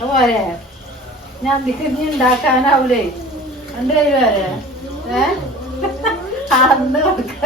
പോരെ ഞാൻ ഇനി ഉണ്ടാക്കാനാവൂലേ? കണ്ടു കയ്യിൽ വരെ. ഏ? അന്ന് കൊടുക്ക.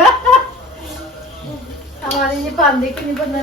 അപ്പൊ അതിനിപ്പോ അന്തിക്ക് ഇനിയിപ്പോ ഒന്ന്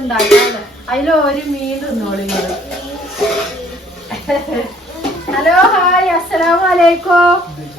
ഒരു മീൻ തിന്നോളിങ്ങൾ ഹലോ ഹായ് അസ്സലാമു അലൈക്കും.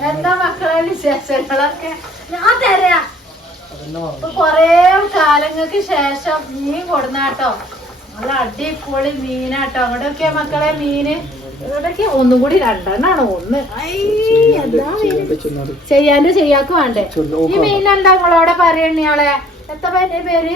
എന്താ മക്കളെ വിശേഷങ്ങളൊക്കെ? ഞാൻ തരാം. ഇപ്പൊ കൊറേ കാലങ്ങൾക്ക് ശേഷം മീൻ കൊടുന്നാട്ടോ. നല്ല അടിപൊളി മീനാട്ടോ. അങ്ങോട്ടൊക്കെ മക്കളെ മീന്? ഇവിടൊക്കെ ഒന്നും കൂടി രണ്ടെണ്ണാണ്. ഒന്ന്. ചെയ്യാനും ചെയ്യാക്ക് വേണ്ടേ. ഈ മീൻ എന്താ നിങ്ങളോടെ പറയണിയാളെ എത്ര പേര് പേര്?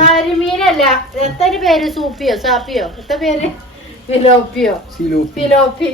കരിമീനല്ല. എത്ര പേര് സൂപ്പിയോ സാപ്പിയോ? എത്ര പേര്? ഫിലോപ്പിയോ. ഫിലോപ്പി.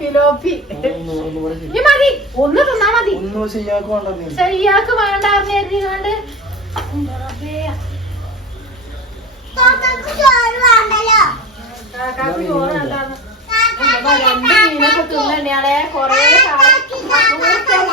ഫിലോപ്പി. ഈ മതി. ഒന്ന് തിന്നാ മതി. ശരിയാക്ക് വേണ്ട നീ.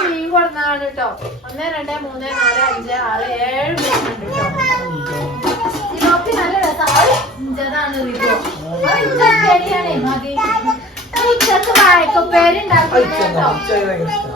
മീൻ കൊടുന്നതാണ് കേട്ടോ ഒന്ന് രണ്ട് മൂന്ന് നാല് അഞ്ച് ആറ് ഏഴ് മീനുണ്ട് കേട്ടോ നല്ല രസമാണ് ഇഞ്ചതാണ് അത് മതി. ഉച്ചയ്ക്ക് വാഴക്കപ്പേരി ഉണ്ടാക്കി കേട്ടോ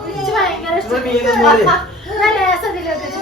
എനിക്ക് ഭയങ്കര നമ്മൾ മീനൊന്നും ഇല്ലേ?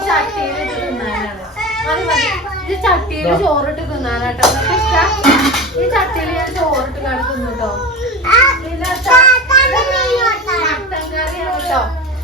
ചട്ടിയിൽ തിന്നാനാണ്. മതി മതി. ഇത് ചട്ടിയിൽ ചോറിട്ട് തിന്നാനാട്ടോ. ഇഷ്ടം? ഈ ചട്ടിയിൽ ഞാൻ ചോറിട്ട് കറിയാണ് കേട്ടോ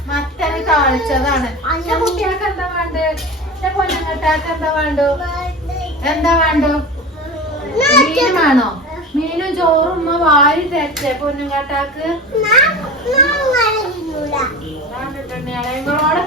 മട്ടന് താളിച്ചതാണ് എന്റെ കുട്ടികൾക്ക് എന്താ വേണ്ടത്? എന്റെ പൊന്നങ്ങട്ടാക്ക് എന്താ വേണ്ടു? എന്താ വേണ്ടു? മീൻ വേണോ? മീനും ചോറും ഉമ്മ വാരി തേച്ചേ പൊന്നുകാട്ടാക്ക്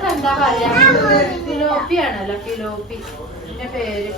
എന്താ പറയാ ഫിലോപ്പിയാണല്ലോ ഫിലോപ്പി എന്റെ പേര്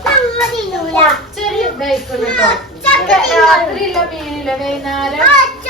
ചെറിയ ഇതായിക്കുന്നു കേട്ടോ. രാത്രിയില്ല മീനില്ല വൈകുന്നേരം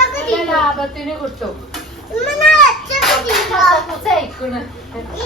നല്ല ലാഭത്തിന് കിട്ടും.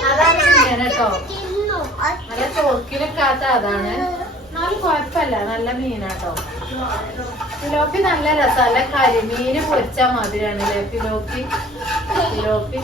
അതാണ് ഇങ്ങനെ കേട്ടോ. നല്ല ചോക്കിലൊക്കാത്ത അതാണ്. എന്നാലും കുഴപ്പമില്ല നല്ല മീനാട്ടോ. ഫിലോപ്പി നല്ല രസമല്ല കരിമീന് പൊരിച്ച മധുരാണ് അല്ലേ ഫിലോപ്പി ഫിലോപ്പി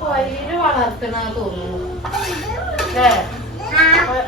കൊയിൽ വളർത്തണ തോന്നുന്നു. അല്ലേ?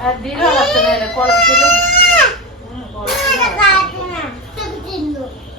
അതിൽ വളർത്തണല്ലേ? കുളത്തിൽ.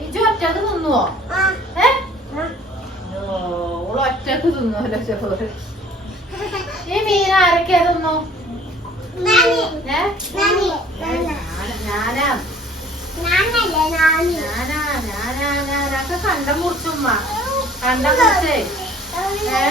ഇജ്ജ് ഒറ്റയ്ക്ക് തിന്നുവോ? ഏ? ഓൾ ഒറ്റയ്ക്ക് തിന്നുവല്ലോ ചോറ്. ഈ മീൻ ആരൊക്കെയാ തിന്നു? ഞാനാ ഞാനാ. ഞാനാ ഞാനൊക്കെ കണ്ടം മുറിച്ചുമ്മ കണ്ടം മുറിച്ചേ. ഏ?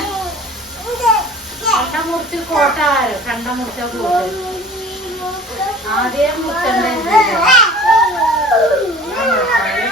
കണ്ടം മുറിച്ച് കോട്ടാരോ കണ്ടം മുറിച്ച കൂട്ട്. ആദ്യം മുറിച്ചണ്ടേ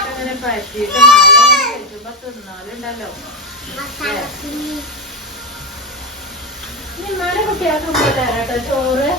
ഇങ്ങനെ പറ്റിയിട്ട് മഴ പെയ്യുമ്പോ തിന്നാലുണ്ടല്ലോ. നിങ്ങളുടെ കുട്ടികൾക്ക് കൊണ്ടുവരാട്ടോ ചോറ്.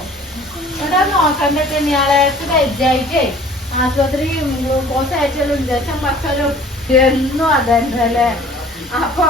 ഇവിടെ നോക്കണ്ടിട്ട് ഇയാളായിട്ട് വെജായിട്ടേ ആശുപത്രി ഗ്ലൂക്കോസ് ആയിട്ടുള്ള ഇഞ്ചക്ഷൻ വെക്കലും എന്നും അതന്നെ അല്ലേ? അപ്പൊ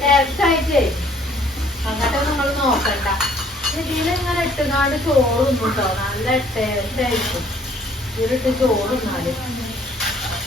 നേരത്തായിട്ടേ അങ്ങോട്ട് നമ്മൾ നോക്കണ്ട ഇതിലിങ്ങനെ ഇട്ടുകാണ്ട് ചോറും കേട്ടോ. നല്ല ടേസ്റ്റ് ഇതിട്ട് ഇതിലിട്ട് ചോറുന്നാൽ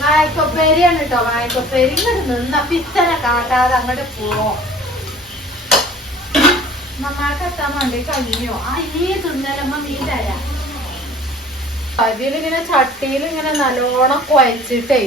വായക്കൊപ്പേരിയാണ് കേട്ടോ വായക്കൊപ്പേരി ഇങ്ങോട്ട് നിന്ന പിത്തന കാട്ടാതെ അങ്ങോട്ട് പോവോ നമ്മൾക്ക് എത്താൻ വേണ്ടി കഴിഞ്ഞോ? ആ ഈ തിന്നലമ്മ നീ തരാം. അതിലിങ്ങനെ ചട്ടിയിൽ ഇങ്ങനെ നല്ലോണം കുഴച്ചിട്ടേ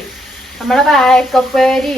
നമ്മളെ വായക്കപ്പേരി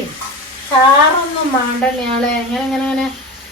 ചാറൊന്നും വേണ്ട ഞാളെ എങ്ങനെ ഇങ്ങനെ ഇങ്ങനെ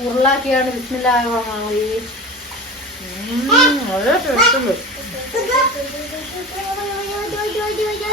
ഉരുളാക്കിയാണ്. ബിസ്മില്ലായി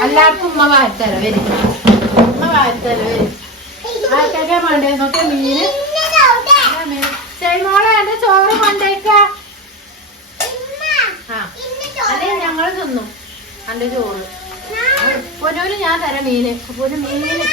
എല്ലാവർക്കും ഉമ്മ വാഴ്ത്തര. വരും. ഉമ്മ വാഴ്ത്തര. വരും. ആർക്കൊക്കെ വേണ്ടേ? നോക്കെ മീന്? ചെയ്മോളെ എന്റെ ചോറ് കൊണ്ടേക്ക. അതെ ഞങ്ങൾ തിന്നും. എന്റെ ചോറ്. പൊന്നൂന് ഞാൻ തരാം മീന്. പൊന്നു മീന്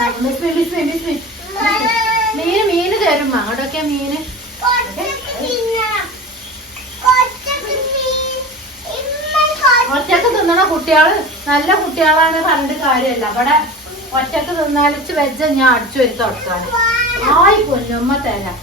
ബിസ്മി ബിസ്മി ബിസ്മി മീന് മീന് ഒറ്റയ്ക്ക് തിന്നണ കുട്ടികൾ നല്ല കുട്ടികളാണ് പറഞ്ഞിട്ട് കാര്യമല്ല. അവിടെ ഒറ്റയ്ക്ക് തിന്നാലിച്ച് വെച്ച ഞാൻ അടിച്ചു വരി തുടക്കാണ്. ആയി പൊന്നുമ്മ തരാം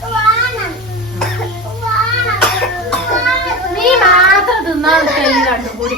നീ മാത്രം തിന്നാൽ നിൽക്കല്ലേ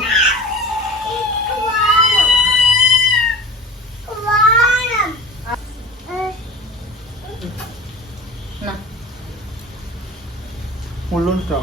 രണ്ടും കൂടി ഇഷ്ടോ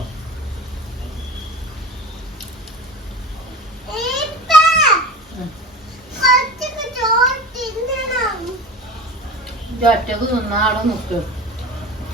ഒറ്റയ്ക്ക് നിന്നാൾ നിൽക്കും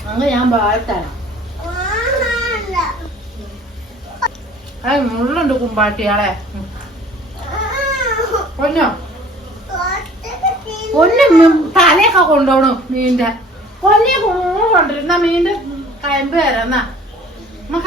അങ്ങ് ഞാൻ വാഴ്ത്തരാം അത് മുള്ളുണ്ട് കുമ്പാട്ടിയാളെ. പൊന്നോ? പൊന്നു മീൻ തലയൊക്കെ കൊണ്ടോണു മീന്റെ പൊന്നെ കൊണ്ടിരുന്ന മീന്റെ കയമ്പ് തരാം നമ്മ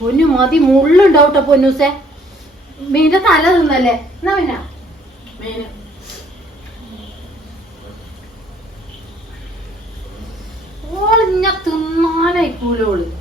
പൊന്നു മതി മുള്ളുണ്ടാവട്ടെ പൊന്നൂസെ. മീന്റെ തല തിന്നല്ലേ? എന്നാ പിന്നെ? മീന്. ഓളിഞ്ഞ ഇഞ്ഞ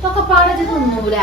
ഇതൊക്കെ പാടച്ച് തിന്നൂല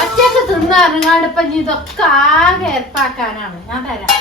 ഒറ്റയ്ക്ക് തിന്നറിഞ്ഞാണ്ട് ഇപ്പൊ ഇതൊക്കെ ആകെ ഏർപ്പാക്കാനാണ്. ഞാൻ തരാം.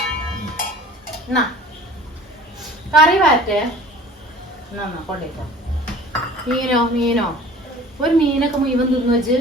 കറി വാറ്റേ എന്നാ മീനോ മീനോ. ഒരു മീനൊക്കെ മുഴുവൻ തിന്നു വെച്ച്.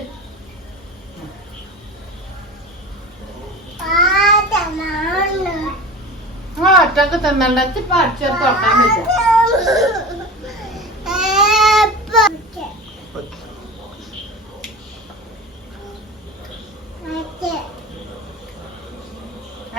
ഒറ്റയ്ക്ക് തിന്നണ്ട. ഇപ്പൊ അടിച്ചെടുത്ത് തൊട്ടാൻ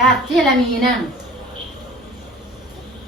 ഇറച്ചിയല്ല മീനാണ്.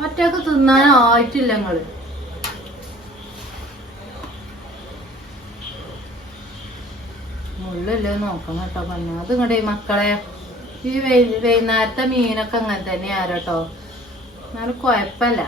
ഒറ്റയ്ക്ക് തിന്നാനായിട്ടില്ല നിങ്ങൾ മുള്ളല്ലേ നോക്കണം കേട്ടോ പറഞ്ഞു അത് ഇങ്ങടെ മക്കളെ ഈ വൈകുന്നേരത്തെ മീനൊക്കെ അങ്ങനെ തന്നെയാരോട്ടോ ആരട്ടോ എന്നാലും കുഴപ്പമില്ല.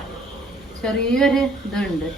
ചെറിയൊരു ഇതുണ്ട്.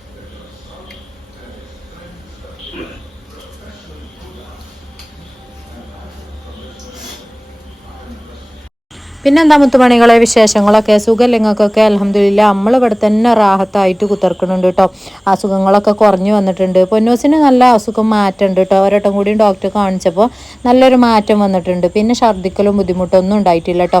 പിന്നെന്താ മുത്തുമണികളെ വിശേഷങ്ങളൊക്കെ? സുഖമില്ലെങ്ങൾക്കൊക്കെ? അലഹമില്ല നമ്മളിവിടെ തന്നെ റാഹത്തായിട്ട് കുത്തർക്കുന്നുണ്ട് കേട്ടോ അസുഖങ്ങളൊക്കെ കുറഞ്ഞു വന്നിട്ടുണ്ട്. പൊന്നൂസിന് നല്ല അസുഖം മാറ്റമുണ്ട് കേട്ടോ ഒരട്ടം കൂടിയും ഡോക്ടറെ കാണിച്ചപ്പോൾ നല്ലൊരു മാറ്റം വന്നിട്ടുണ്ട്. പിന്നെ ഛർദ്ദിക്കലും ബുദ്ധിമുട്ടൊന്നും ഉണ്ടായിട്ടില്ല കേട്ടോ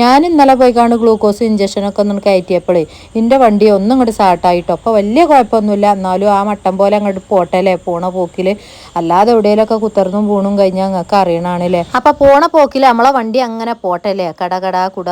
ഞാൻ ഇന്നലെ പോയി കാണും ഗ്ലൂക്കോസ് ഇഞ്ചക്ഷനൊക്കെ ഒന്ന് കയറ്റിയപ്പോഴേ എന്റെ വണ്ടി ഒന്നും ഇങ്ങോട്ട് സ്റ്റാർട്ടായിട്ടോ അപ്പോൾ വലിയ കുഴപ്പമൊന്നുമില്ല. എന്നാലും ആ മട്ടം പോലെ അങ്ങോട്ട് പോട്ടല്ലേ പോണ പോക്കിൽ അല്ലാതെ എവിടെയെങ്കിലൊക്കെ കുത്തർന്നും പൂണും കഴിഞ്ഞാൽ നിങ്ങൾക്ക് അറിയണാണല്ലേ അപ്പോൾ പോണ പോക്കിൽ നമ്മളെ വണ്ടി അങ്ങനെ പോട്ടല്ലേ കട കട കുട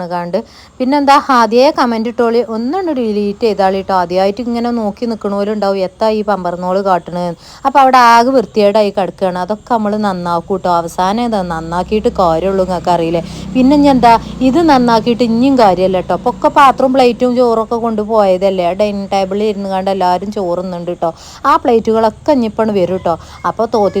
കണ്ട്. പിന്നെന്താ ആദ്യമേ കമന്റ് ഇട്ടോളി. ഒന്നും ഡിലീറ്റ് ചെയ്താളി കേട്ടോ ആദ്യമായിട്ട് ഇങ്ങനെ നോക്കി നിൽക്കണോലുണ്ടാവും എത്താ ഈ പമ്പർന്നോൾ കാട്ടണത് അപ്പോൾ അവിടെ ആകെ വൃത്തികേടായി കിടക്കുകയാണ് അതൊക്കെ നമ്മൾ നന്നാക്കും കേട്ടോ അവസാനം എന്താ നന്നാക്കിയിട്ട് കാര്യമുള്ളൂ നിങ്ങൾക്ക് അറിയില്ലേ. പിന്നെ എന്താ ഇത് നന്നാക്കിയിട്ട് ഇനിയും കാര്യമല്ല കേട്ടോ അപ്പോൾ ഒക്കെ പാത്രവും പ്ലേറ്റും ചോറൊക്കെ കൊണ്ടുപോയതല്ലേ ഡൈനിങ് ടേബിളിൽ ഇരുന്ന് കണ്ട് എല്ലാവരും ചോറുന്നുണ്ട് കേട്ടോ ആ പ്ലേറ്റുകളൊക്കെ ഇനിയിപ്പോൾ വരും കേട്ടോ അപ്പോൾ തോത്തി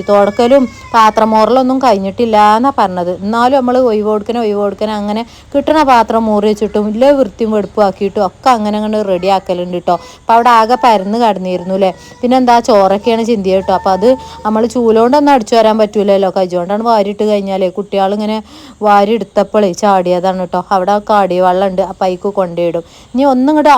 തുടക്കലും പാത്രമോറലൊന്നും കഴിഞ്ഞിട്ടില്ല എന്നാണ് പറഞ്ഞത്. എന്നാലും നമ്മൾ ഒഴിവ് കൊടുക്കണ ഒഴിവ് അങ്ങനെ കിട്ടുന്ന പാത്രം മൂറി വെച്ചിട്ടും ഇല്ല വൃത്തിയും വെടുപ്പും ആക്കിയിട്ടും ഒക്കെ അങ്ങനെ അങ്ങനെ റെഡി ആക്കലുണ്ട് കേട്ടോ അപ്പോൾ അവിടെ ആകെ പരന്ന് കടന്നിരുന്നു അല്ലേ പിന്നെ എന്താ ചോറൊക്കെയാണ് ചിന്തി കേട്ടോ അപ്പോൾ അത് നമ്മൾ ചൂലോണ്ടൊന്നും അടിച്ചു വരാൻ പറ്റൂലല്ലോ. കൈജോണ്ടാണ് വാരിയിട്ട് കഴിഞ്ഞാലേ കുട്ടികളിങ്ങനെ വാരി എടുത്തപ്പോഴേ ചാടിയതാണ് കേട്ടോ അവിടെ കാടിയ വെള്ളമുണ്ട് അപ്പം അതിക്ക് കൊണ്ടുപോയിടും ഇനി ഒന്നും ഇങ്ങോട്ട്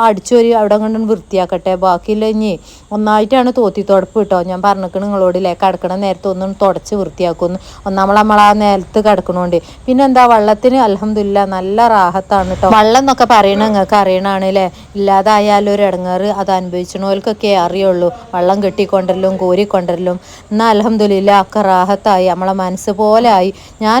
അടിച്ചു വരി അവിടെ കൊണ്ട് വൃത്തിയാക്കട്ടെ. ബാക്കിയില്ല ഇനി ഒന്നായിട്ടാണ് തോത്തി തുടപ്പ് കേട്ടോ ഞാൻ പറഞ്ഞിക്കണ നിങ്ങളോടില്ലേ കിടക്കണ നേരത്തെ ഒന്നും തുടച്ച് വൃത്തിയാക്കുന്നു. ഒന്നാമത് നമ്മൾ ആ നേരത്ത് കിടക്കണോണ്ട്. പിന്നെന്താ വെള്ളത്തിന് അലഹമില്ല നല്ല റാഹത്താണ് കേട്ടോ വള്ളം എന്നൊക്കെ പറയണ നിങ്ങൾക്ക് അറിയണാണല്ലേ ഇല്ലാതായാലും ഒരു ഇടങ്ങാറ് അത് അനുഭവിച്ചണോൽക്കൊക്കെ അറിയുള്ളൂ. വള്ളം കെട്ടിക്കൊണ്ടരലും കോരിക്കൊണ്ടരലും. എന്നാൽ അലഹമില്ല ഒക്കെ റാഹത്തായി. നമ്മളെ മനസ്സ് പോലെ ആയി. ഞാൻ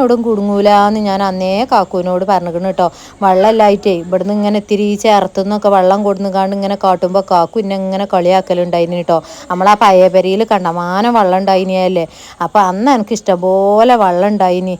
എവിടും കുടുങ്ങൂല എന്ന് ഞാൻ അന്നേ കാക്കൂനോട് പറഞ്ഞിരിക്കണം കേട്ടോ വള്ളമല്ലായിട്ടേ ഇവിടുന്ന് ഇങ്ങനെ ഇത്തിരി ചേർത്തുനിന്നൊക്കെ വെള്ളം കൊടുന്നു കാണ്ട് ഇങ്ങനെ കാട്ടുമ്പോൾ കാക്കു ഇന്നെ ഇങ്ങനെ കളിയാക്കലുണ്ടായിന് കേട്ടോ നമ്മളാ പയപരിയിൽ പെരയിൽ കണ്ടമാനം വള്ളം ഉണ്ടായിനിയല്ലേ അപ്പം അന്ന് എനിക്ക് ഇഷ്ടംപോലെ വള്ളം ഉണ്ടായിനി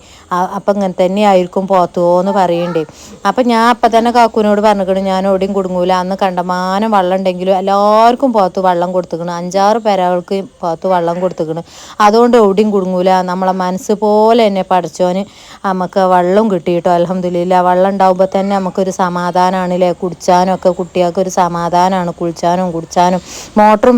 അപ്പം ഇങ്ങനെ തന്നെ ആയിരിക്കും പോത്തുവോന്ന് പറയണ്ടേ. അപ്പം ഞാൻ അപ്പം തന്നെ കാക്കുവിനോട് പറഞ്ഞിക്കണു ഞാൻ ഓടിയും കുടുങ്ങൂല. അന്ന് കണ്ടമാനം വെള്ളം ഉണ്ടെങ്കിലും എല്ലാവർക്കും പോത്ത് വെള്ളം കൊടുത്തുക്കണ്. അഞ്ചാറ് പേരകൾക്ക് പോത്ത് വെള്ളം കൊടുത്തുക്കണ്. അതുകൊണ്ട് ഓടിയും കുടുങ്ങൂല. നമ്മളെ മനസ്സ് പോലെ തന്നെ പഠിച്ചോന് നമുക്ക് വെള്ളം കിട്ടിയിട്ടോ. അലഹമില്ല വെള്ളം ഉണ്ടാവുമ്പോൾ തന്നെ നമുക്കൊരു സമാധാനമാണല്ലേ കുടിച്ചാനൊക്കെ കുട്ടികൾക്ക് ഒരു സമാധാനമാണ് കുളിച്ചാനും കുടിച്ചാനും. മോട്ടറും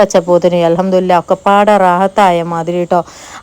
വെച്ചപ്പോത്തിന് അലഹമില്ല ഒക്കെ പാടെ റാഹത്തായ മാതിരി കേട്ടോ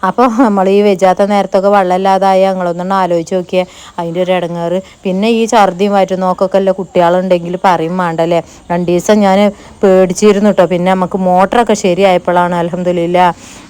അപ്പോൾ നമ്മൾ ഈ വെജാത്ത നേരത്തൊക്കെ വെള്ളമില്ലാതായ ഞങ്ങളൊന്നും ആലോചിച്ച് നോക്കിയേ. അതിന്റെ ഇടങ്ങേറ് പിന്നെ ഈ ഛർദിയും വയറ്റുന്നോക്കൊക്കെ അല്ല കുട്ടികളുണ്ടെങ്കിൽ പറയും വേണ്ടല്ലേ? രണ്ട് ദിവസം ഞാൻ പേടിച്ചിരുന്നു കേട്ടോ പിന്നെ നമുക്ക് മോട്ടറൊക്കെ ശരിയായപ്പോഴാണ് അലഹമില്ല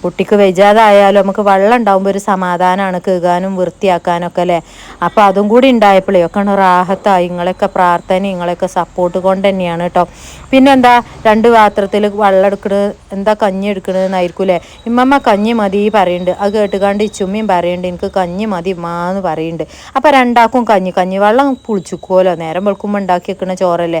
കുട്ടിക്ക് വെജാതായാലും നമുക്ക് വെള്ളം ഉണ്ടാകുമ്പോൾ ഒരു സമാധാനമാണ് കഴുകാനും വൃത്തിയാക്കാനൊക്കെ അല്ലേ? അപ്പോൾ അതും കൂടി ഉണ്ടായപ്പോഴേ ഒക്കെ റാഹത്തായി നിങ്ങളൊക്കെ പ്രാർത്ഥന നിങ്ങളൊക്കെ സപ്പോർട്ട് കൊണ്ട് തന്നെയാണ് കേട്ടോ പിന്നെന്താ? രണ്ട് പാത്രത്തിൽ വെള്ളം എടുക്കണത് എന്താ കഞ്ഞി എടുക്കണതെന്നായിരിക്കും അല്ലേ ഇമ്മമ്മ കഞ്ഞി മതി പറയുന്നുണ്ട് അത് കേട്ടുകാണ്ട് ചുമ്മിയും പറയുന്നുണ്ട് എനിക്ക് കഞ്ഞി മതി മാന്ന് പറയുന്നുണ്ട് അപ്പോൾ രണ്ടാക്കും കഞ്ഞി. കഞ്ഞി വെള്ളം പുളിച്ചുക്കുമല്ലോ നേരം വെളുക്കുമ്പോൾ ഉണ്ടാക്കി വെക്കണ ചോറല്ലേ?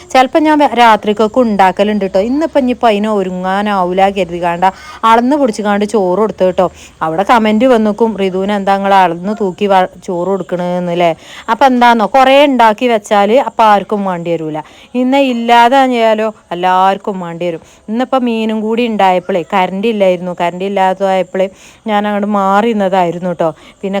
ചിലപ്പോൾ ഞാൻ രാത്രിക്കൊക്കെ ഉണ്ടാക്കലുണ്ട് കേട്ടോ ഇന്നിപ്പം ഇനിയിപ്പോൾ അതിനെ ഒരുങ്ങാനാവില്ല കരുതി കാണ്ട അളന്ന് പിടിച്ച് കാണ്ട് ചോറ് കൊടുത്തു കേട്ടോ. അവിടെ കമന്റ് വന്നിക്കും റിതുവിന് എന്താ നിങ്ങൾ അളന്ന് തൂക്കി ചോറ് കൊടുക്കണെന്നല്ലേ അപ്പം എന്താന്നോ കുറേ ഉണ്ടാക്കി വെച്ചാൽ അപ്പം ആർക്കും വേണ്ടി വരില്ല ഇന്ന് ഇല്ലാതെ ചെയ്യാലോ? എല്ലാവർക്കും വേണ്ടി വരും. ഇന്നിപ്പോൾ മീനും കൂടി ഉണ്ടായപ്പോഴേ കറണ്ട് ഇല്ലായിരുന്നു. കറണ്ട് ഇല്ലാത്തതായപ്പോഴേ ഞാൻ അങ്ങോട്ട് മാറി നിന്നതായിരുന്നു കേട്ടോ പിന്നെ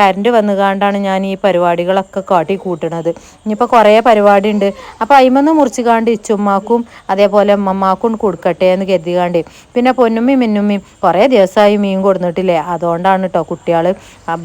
കറണ്ട് വന്നു കാണ്ടാണ് ഞാൻ ഈ പരിപാടികളൊക്കെ കാട്ടി കൂട്ടണത്. ഇനിയിപ്പോൾ കുറേ പരിപാടി ഉണ്ട് അപ്പോൾ അയിമന്ന് മുറിച്ച് കാണ്ട് ഇച്ചുമ്മാക്കും അതേപോലെ അമ്മമാക്കും കൊടുക്കട്ടെ എന്ന് കരുതികാണ്ട്. പിന്നെ പൊന്നുമ്മയും മിന്നുമ്മയും കുറേ ദിവസമായി മീൻ കൊടുത്തിട്ടില്ലേ അതുകൊണ്ടാണ് കേട്ടോ കുട്ടികൾ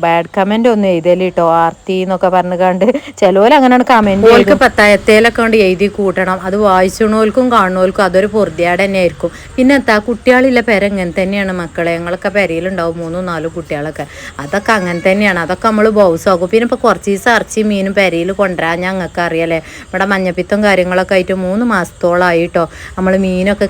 ബാഡ് കമന്റ് ഒന്നും എഴുതൽ കേട്ടോ ആർത്തി എന്നൊക്കെ പറഞ്ഞു കണ്ട് ചിലവർ അങ്ങനെയാണ് കമന്റ് ഓൾക്ക് പത്തായത്തേലൊക്കെ കൊണ്ട് എഴുതി കൂട്ടണം. അത് വായിച്ചണോൽക്കും കാണുന്നോൽക്കും അതൊരു പൊറുതിയാട് തന്നെ ആയിരിക്കും പിന്നെ എന്താ കുട്ടികളില്ല പെര ഇങ്ങനെ തന്നെയാണ് മക്കളെ. ഞങ്ങളൊക്കെ പെരയിലുണ്ടാവും മൂന്നും നാലും കുട്ടികളൊക്കെ. അതൊക്കെ അങ്ങനെ തന്നെയാണ്. അതൊക്കെ നമ്മൾ ബൗസാക്കും പിന്നെ ഇപ്പോൾ കുറച്ച് ദിവസം ഇറച്ചി മീനും പെരയിൽ കൊണ്ടുവരാൻ ഞങ്ങൾക്ക് അറിയാലേ ഇവിടെ മഞ്ഞപ്പിത്തം കാര്യങ്ങളൊക്കെ ആയിട്ട് മൂന്ന് മാസത്തോളമായിട്ടോ നമ്മൾ മീനൊക്കെ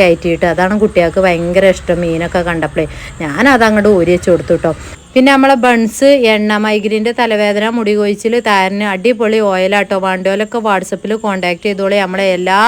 കയറ്റിയിട്ട്. അതാണ് കുട്ടികൾക്ക് ഭയങ്കര ഇഷ്ടം മീനൊക്കെ കണ്ടപ്പോഴേ ഞാൻ അത് അങ്ങോട്ട് ഊരി വെച്ച് കൊടുത്തു കേട്ടോ പിന്നെ നമ്മളെ ബൺസ് എണ്ണ മൈഗ്രീന്റെ തലവേദന മുടി കൊഴിച്ചിൽ താരന് അടിപൊളി ഓയിലാട്ടോ. വേണ്ടോലൊക്കെ വാട്സപ്പിൽ കോൺടാക്ട് ചെയ്തോളി. നമ്മളെ എല്ലാ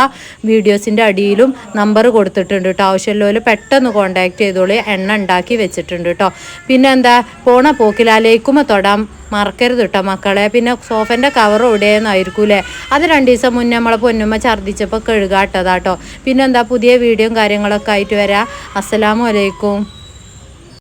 വീഡിയോസിന്റെ അടിയിലും നമ്പർ കൊടുത്തിട്ടുണ്ട് കേട്ടോ ആവശ്യമുള്ളവർ പെട്ടെന്ന് കോൺടാക്ട് ചെയ്തോളി. എണ്ണ ഉണ്ടാക്കി വെച്ചിട്ടുണ്ട് കേട്ടോ പിന്നെ എന്താ പോണ പോക്കിലാലേക്കുമ്പോൾ തൊടാം. മറക്കരുത് കേട്ടോ മക്കളെ. പിന്നെ സോഫന്റെ കവർ എവിടെയെന്നായിരിക്കൂലേ അത് രണ്ട് ദിവസം മുന്നേ നമ്മളെ പൊന്നുമ്മ ഛർദ്ദിച്ചപ്പോൾ കഴുകാട്ടതാട്ടോ പിന്നെന്താ? പുതിയ വീഡിയോയും കാര്യങ്ങളൊക്കെ ആയിട്ട് വരാം. അസ്സലാമു അലൈക്കും.